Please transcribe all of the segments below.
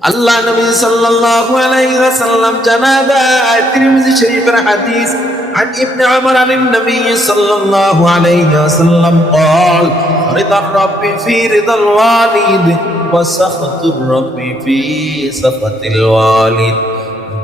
আল্লাহ নবী সাল্লাল্লাহু আলাইহি ওয়াসাল্লাম জানা দেয় তিরমিজি শরীফের হাদিস عن ابن عمر عن النبي صلى الله عليه وسلم قال رضا الرب في رضا الوالد وسخط الرب في سخط الوالد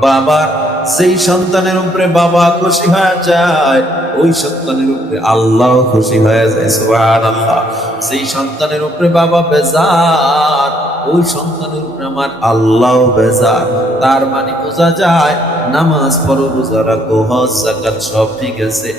বাবার সেই সন্তানের উপরে বাবা খুশি হয়ে যায় ওই সন্তানের উপরে আল্লাহ খুশি হয়ে যায় সুবহানাল্লাহ সেই সন্তানের উপরে বাবা বেজার ওই সন্তানের উপরে আমার আল্লাহ বেজা তার মানে বোঝা যায় নামাজ পড়ো রোজা রাখো হজ জাকাত সব ঠিক আছে।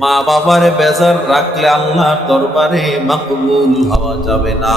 মা বাবার বেজার রাখলে আল্লাহর দরবারে মাকবুল হওয়া যাবে না।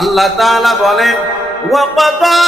আল্লাহ তাআলা বলেন ওয়াকাদা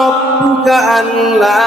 রাব্বুকা আল্লা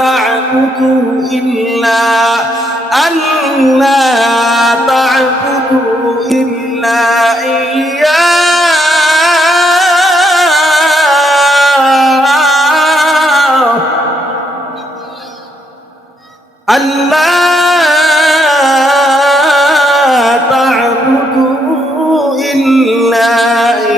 তা'বুদু ইল্লা আল্লাহ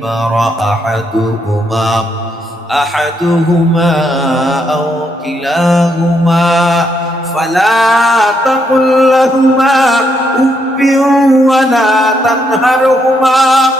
كبر أحدهما. أحدهما أو كلاهما. فلا تقل لهما أف ولا تنهرهما.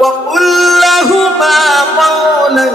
وقل لهما قولا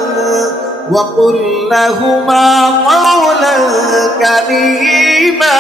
وقل لهما قولا كريما.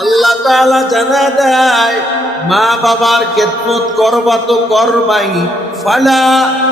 الله تعالى جناداه মা বাবার খেদমত করবা তো করবাই। ফালা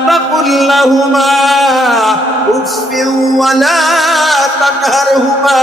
তাকুল্লাহুমা ওয়ালা তানহারহুমা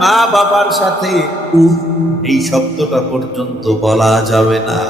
মা বাবার সাথে, উফ, এই শব্দটা পর্যন্ত বলা যাবে না।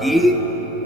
কি?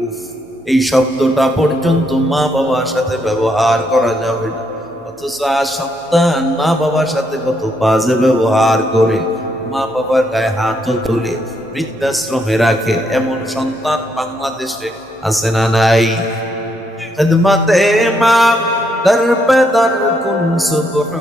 উফ, এই শব্দটা পর্যন্ত মা বাবার সাথে ব্যবহার করা যাবে না। অথচ আজ সন্তান মা বাবার সাথে কত বাজে ব্যবহার করে। মা বাবার গায়ে হাতও তুলে। বৃদ্ধাশ্রমে রাখে। এমন সন্তান বাংলাদেশে আছে না নাই?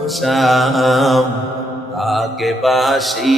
শাম। বাসি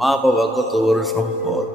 মা বাবা কত বড় সম্পদ।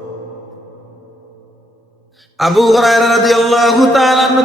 আবু রাদিয়াল্লাহু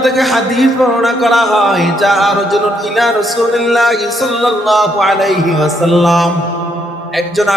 থেকে হাদিস বর্ণনা করা হয়, যা রাজুলুন একজন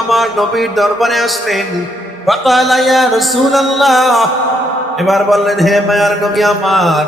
আমার নবীর দরবারে আসলেন এবার বললেন, হে মায়ার নবী আমার,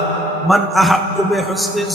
মান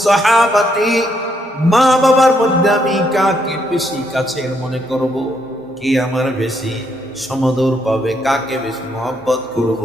সাহাবাতি, মা বাবার মধ্যে আমি কাকে বেশি কাছের মনে করব? কে আমার বেশি সমাদর পাবে? কাকে বেশি মহব্বত করব?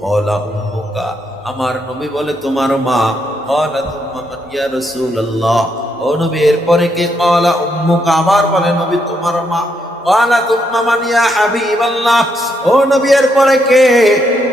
কলা উম্মুকা। আমার নবী বলে, তোমার মা কলা তুম্মা মান ইয়া রাসূলুল্লাহ। ও নবী, এরপরে কে কলা উম্মুকা? আবার বলে, নবী, তোমার মা কলা তুম্মা মান ইয়া হাবিবাল্লাহ। ও নবী, এরপরে কে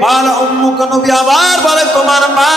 কলা উম্মুকা? নবী আবার বলে, তোমার মা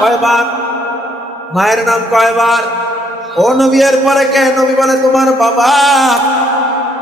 কয়বার? মায়ের নাম কয়বার? ও নবী, এরপরে কে? নবী বলে, তোমার বাবা।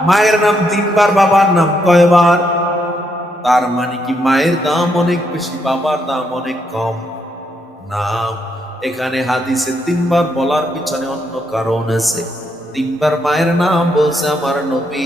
মায়ের নাম তিনবার, বাবার নাম কয়বার? তার মানে কি মায়ের দাম অনেক বেশি, বাবার দাম অনেক কম? না, এখানে হাদিসে তিনবার বলার পিছনে অন্য কারণ আছে। তিনবার মায়ের নাম বলছে আমার নবী,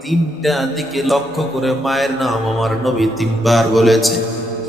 তিনটা দিকে লক্ষ্য করে মায়ের নাম আমার নবী তিনবার বলেছে।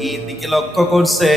কি দিকে লক্ষ্য করছে,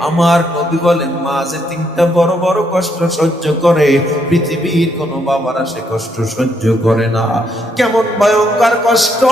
আমার নবী বলেন, মা তিনটা বড় বড় কষ্ট সহ্য করে, পৃথিবীর কোনো বাবারা সে কষ্ট সহ্য করে না। কেমন ভয়ঙ্কর কষ্ট!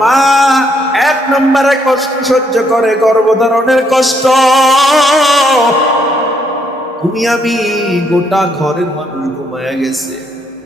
মা এক নম্বরে কষ্ট সহ্য করে, গর্ভধারণের কষ্ট। তুমি আমি গোটা ঘরের মানুষ ঘুমায়া গেছে।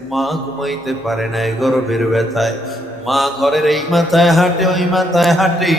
মা ঘুমাইতে পারে না গর্ভের ব্যথায়। মা ঘরের এই মাথায় হাঁটে, ওই মাথায় হাঁটে।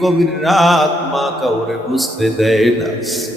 কবির রাত মা কাউরে বুঝতে দেয় না।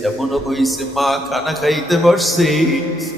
এমনও হইছে মা, খানা খাইতে বসছে।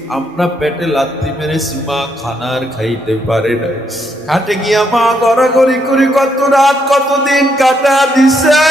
আমরা পেটে লাত্তি মেরেছি, মা খানার খাইতে পারে না। খাটে গিয়া মা গড়াগড়ি করে, কত রাত, কত দিন কাটা দিছে।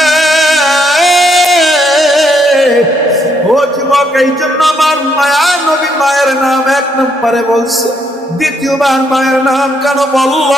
ও যুবক এই জন্য আমার মায়া নবী মায়ের নাম এক নম্বরে বলছে দ্বিতীয়বার মায়ের নাম কেন বলল?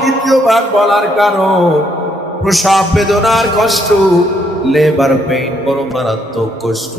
দ্বিতীয়বার বলার কারণ, প্রসব বেদনার কষ্ট লেবার পেইন বড় মারাত্মক কষ্ট।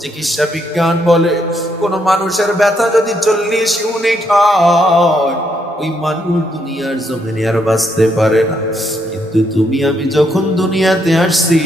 চিকিৎসা বিজ্ঞান বলে, কোন মানুষের ব্যথা যদি চল্লিশ ইউনিট হয়, ওই মানুষ দুনিয়ার জমিনে আর বাঁচতে পারে না। কিন্তু তুমি, আমি যখন দুনিয়াতে আসছি,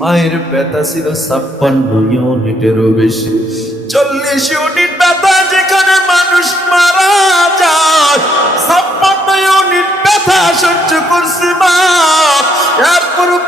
মায়ের ব্যথা ছিল ছাপ্পান্ন ইউনিটেরও বেশি। চল্লিশ ইউনিট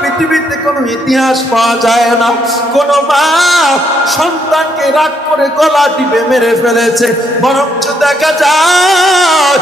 পৃথিবীতে কোনো ইতিহাস পাওয়া যায় কোন মা সন্তানকে রাগ করে গলা মেরে ফেলেছে। বরঞ্চ দেখা যায়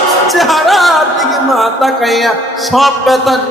সব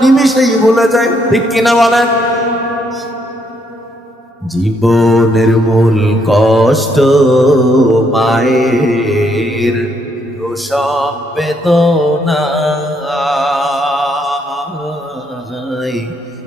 নিমিশেই ভুলে যায়। বলেন? জীবনের মূল কষ্ট মায়ের। প্রসব বেদনা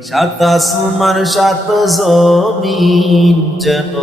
সাত আসমান, সাত জমিন যেন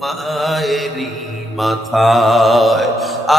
মায়েরই মাথায়।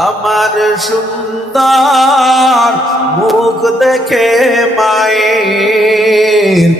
আমার সুন্দর মুখ দেখে মায়ের।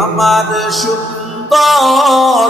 আমার সুন্দর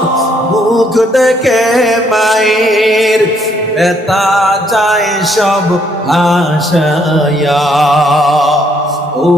মুখ দেখে মায়ের। বেতা যায় সব ভাষায়া ও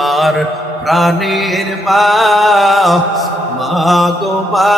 আমার প্রাণের মা গো মা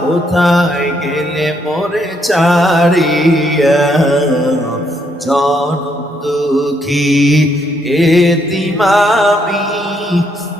কোথায় গেলে মোরে ছাড়িয়া? জনম দুঃখী এতিমামি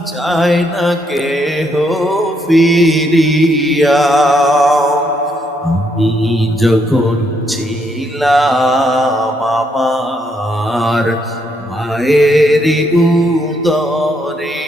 চাই না কেহ ফিরিয়া। যখন ছিলাম আমার মায়ের উদরে।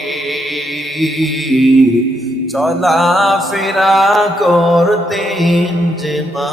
চলাফেরা করতেন যে মা,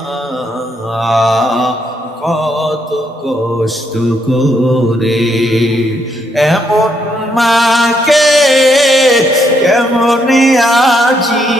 কত কষ্ট করে। এমন মাকে কেমন আজি?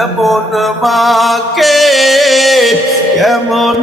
এমন মাকে কেমন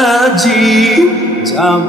আজি? যাব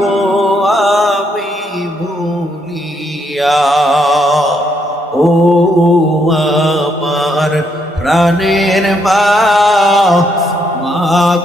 ও আমার প্রাণের মা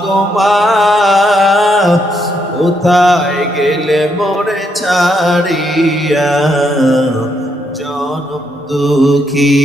গো কোথায় গেলে মরে ছাড়িয়া? জনম দুঃখী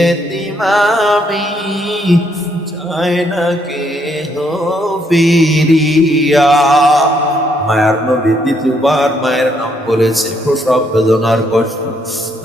এতিমামি চায় না কে ফিরিয়া। মায়ের নবী দ্বিতীয়বার মায়ের নাম বলেছে প্রসব, বেদনার কষ্ট।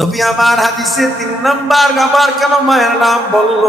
নবী আমার হাদিসে তিন নাম্বার আবার কেন মায়ের নাম বলল?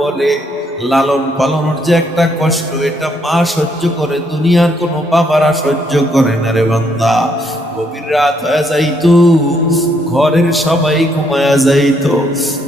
বলে, লালন পালনের যে একটা কষ্ট, এটা মা সহ্য করে, দুনিয়ার কোনো বাবারা সহ্য করে না রে বান্দা। গভীর রাত হয়ে যাইতো, ঘরের সবাই ঘুমায়া যাইতো।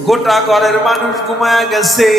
গোটা ঘরের মানুষ ঘুমায়া গেছে।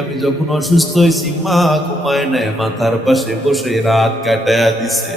আমি যখন অসুস্থ হয়েছি, মা ঘুমায় নাই, মাথার পাশে বসে রাত কাটায়া দিছে।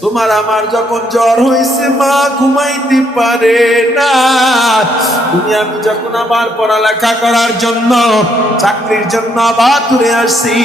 তোমার আমার যখন জ্বর হয়েছে, মা ঘুমাইতে পারে না। তুমি আমি যখন আবার পড়ালেখা করার জন্য, চাকরির জন্য আবার দূরে আসছি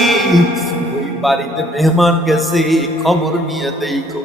বাড়িতে মেহমান গেছে, খবর নিয়ে দেখো।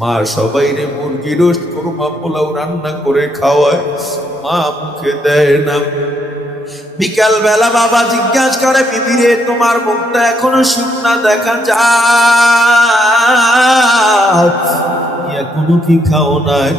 মা সবাই রে মুরগি রোস্ট, কোরমা পোলাও রান্না করে খাওয়ায়। মা মুখে দেয় না। বিকাল বেলা বাবা জিজ্ঞাসা করে বিবি রে তোমার মুখটা এখনও শুকনা দেখা যায়। এখনও কি খাও নাই?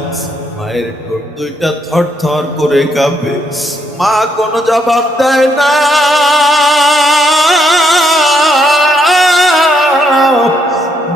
মায়ের ঠোঁট দুইটা থর থর করে কাঁপে। মা কোনো জবাব দেয় না।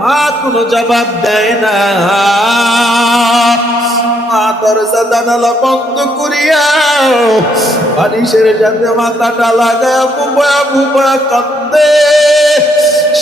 মা কোনো জবাব দেয় না।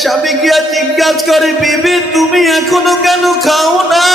স্বামী গিয়া জিজ্ঞাসা করে, বিবি, তুমি এখনও কেন খাও না?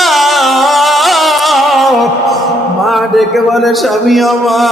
মা ডেকে বলে, স্বামী আমার,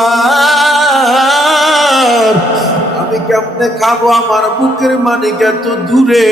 আমি কেমনে খাব? আমার বুকের মানিক এত দূরে।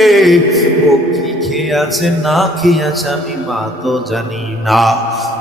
ও কি খেয়ে আছে, না খেয়ে আছে, আমি মা তো জানি না।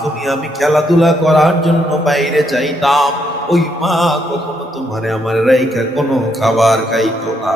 তুমি, আমি খেলাধুলা করার জন্য বাইরে যাইতাম। ওই মা কখনো তোমারে আমার রাইখা কোনো খাবার খাইতো না।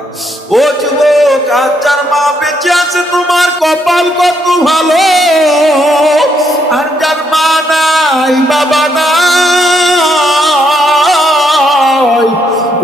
ও যুবক আজ যার মা বেঁচে আছে, তোমার কপাল কত ভালো? আর যার মা নাই, বাবা নাই।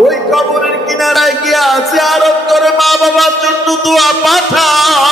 ওই কবরের কিনারায় গিয়ে আছে আরব করে মা বাবার জন্য দোয়া পাঠাও।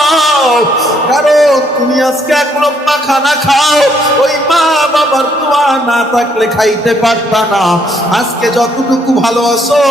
কারণ তুমি আজকে এক লোকমা খানা খাও, ওই মা বাবার দোয়া না থাকলে খাইতে পারতা না। আজকে যতটুকু ভালো আছো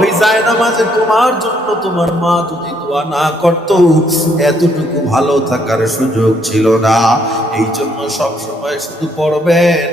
ওই জায়না মাঝে তোমার জন্য তোমার মা যদি দোয়া না করতো, এতটুকু ভালো থাকার সুযোগ ছিল না। এই জন্য সব সময় শুধু পড়বেন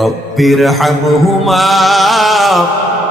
রব্বির হামহুমা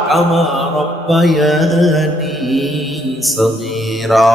কামা রব্বায়ানি সগীরা।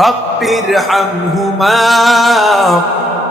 রব্বির হামহুমা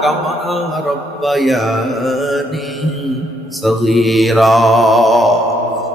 কামা রব্বায়ানি সগীরা।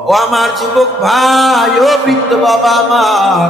ও আমার যুবক ভাই, ও বৃদ্ধ বাবা আমার,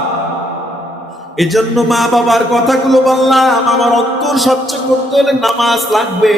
এজন্য মা বাবার কথাগুলো বললাম, আমার অন্তর সবচেয়ে করতে হলে নামাজ লাগবে,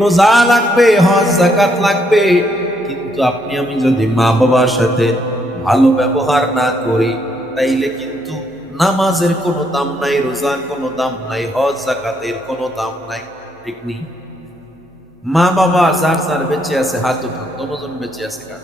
রোজা লাগবে, হজ জাকাত লাগবে কিন্তু আপনি, আমি যদি মা বাবার সাথে ভালো ব্যবহার না করি, তাইলে কিন্তু নামাজের কোনো দাম নাই, রোজার কোনো দাম নাই, হজ, জাকাতের কোনো দাম নাই, ঠিক নেই? মা বাবা যার যার বেঁচে আছে, হাত উঠান দনোজন বেঁচে আছে কার?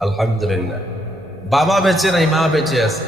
আলহামদুলিল্লাহ। বাবা বেঁচে নাই, মা বেঁচে আছে।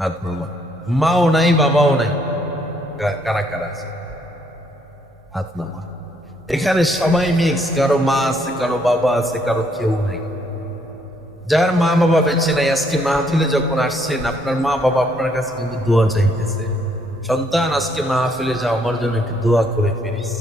হাত মাও নাই, বাবাও নাই। কারা কারা আছে? হাত নামা এখানে সবাই মিক্স, কারও মা আছে, কারও বাবা আছে, কারও কেউ নাই। যার মা বাবা বেঁচে নাই, আজকে মাহফিলে যখন আসছেন, আপনার মা বাবা আপনার কাছে কিন্তু দোয়া চাইতেছে। সন্তান, আজকে মাহফিলে যাও, আমার জন্য একটু দোয়া করে ফিরিস।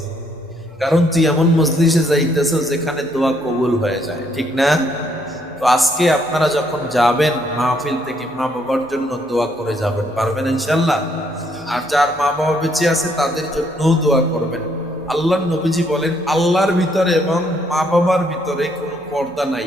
কারণ তুই এমন মজলিসে যাইতেছ যেখানে দোয়া কবুল হয়ে যায়, ঠিক না? তো আজকে আপনারা যখন যাবেন, মাহফিল থেকে মা বাবার জন্য দোয়া করে যাবেন, পারবেন ইনশাল্লাহ আর যার মা বাবা বেঁচে আছে, তাদের জন্যও দোয়া করবেন। আল্লাহর নবীজি বলেন, আল্লাহর ভিতরে এবং মা বাবার ভিতরে কোনো পর্দা নাই।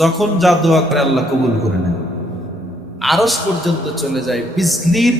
যখন যা দোয়া করে আল্লাহ কবুল করে নেন। আরস পর্যন্ত চলে যায়। বিজলির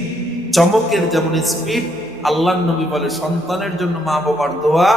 চমকের যেমন স্পিড আল্লাহর নবী বলে, সন্তানের জন্য মা বাবার দোয়া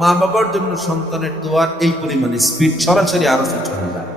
মা বাবার জন্য সন্তানের দোয়ার এই পরিমাণে স্পিড সরাসরি আরসে চলে যায়।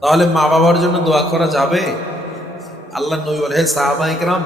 তাহলে মা বাবার জন্য দোয়া করা যাবে? আল্লাহ নবী বলে, হে সাহাবা ইকরাম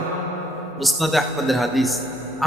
মুসনাদে আহমদের হাদিস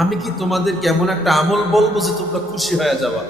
আমি কি তোমাদের কেমন একটা আমল বলব যে তোমরা খুশি হয়ে যাবা?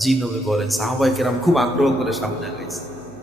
জি নবী বলেন সাহাবাই কেরাম খুব আগ্রহ করে সামনে আগাইছে।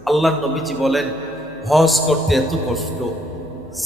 আল্লাহ নবীজি বলেন, হজ করতে এত কষ্ট,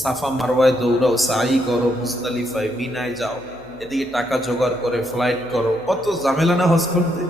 সাফা মারওয়ায় দৌড়াও, সাই করো মুস্তালিফায় মিনায় যাও, এদিকে টাকা জোগাড় করে ফ্লাইট করো কত ঝামেলা না হজ করতে?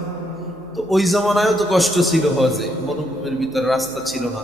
তো ওই জমানায়ও তো কষ্ট ছিল হজে, মরুভূমির ভিতরে রাস্তা ছিল না।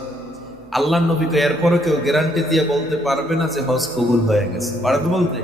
আল্লাহ নবীকে এরপরও কেউ গ্যারান্টি দিয়ে বলতে পারবে না যে হজ কবুল হয়ে গেছে। পারবে বলতে?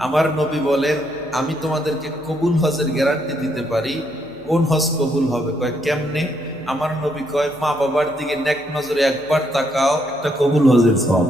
আমার নবী বলেন, আমি তোমাদেরকে কবুল হজের গ্যারান্টি দিতে পারি। কোন হজ কবুল হবে? কয়, কেমনে? আমার নবী কয়, মা বাবার দিকে নেক নজরে একবার তাকাও, একটা কবুল হজের সব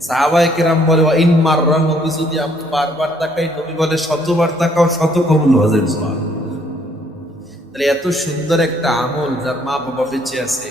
সাহাবায়ে কেরাম বলে, "ওয়া ইন মাররা, নবী যদি আমি বারবার তাকাই নবী বলে, শতবার তাকাও, শত কবুল হজের সব তাহলে এত সুন্দর একটা আমল যার মা বাবা বেঁচে আছে।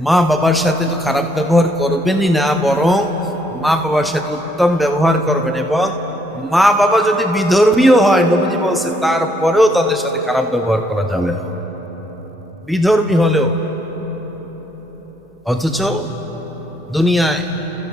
মা বাবার সাথে তো খারাপ ব্যবহার করবেনই না, বরং মা বাবার সাথে উত্তম ব্যবহার করবেন এবং মা বাবা যদি বিধর্মীয় হয়, নবীজি বলছে তারপরেও তাদের সাথে খারাপ ব্যবহার করা যাবে না। বিধর্মী হলেও, অথচ দুনিয়ায়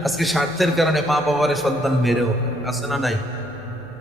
আজকে স্বার্থের কারণে মা বাবার সন্তান মেরেও আছে না নাই?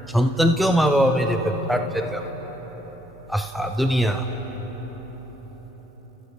সন্তানকেও মা বাবা মেরে ফেলে স্বার্থের কারণে। আহা, দুনিয়া।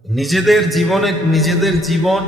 নিজেদের জীবনে, নিজেদের জীবন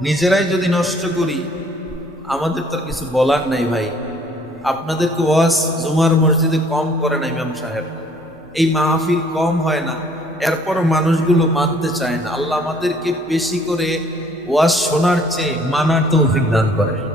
নিজেরাই যদি নষ্ট করি আমাদের তো কিছু বলার নাই ভাই। আপনাদেরকে ওয়াজ জুমার মসজিদে কম করে না ইমাম সাহেব। এই মাহফিল কম হয় না। এরপর মানুষগুলো মানতে চায় না। আল্লাহ আমাদেরকে বেশি করে ওয়াজ শোনার চেয়ে মানার তৌফিক দান করে।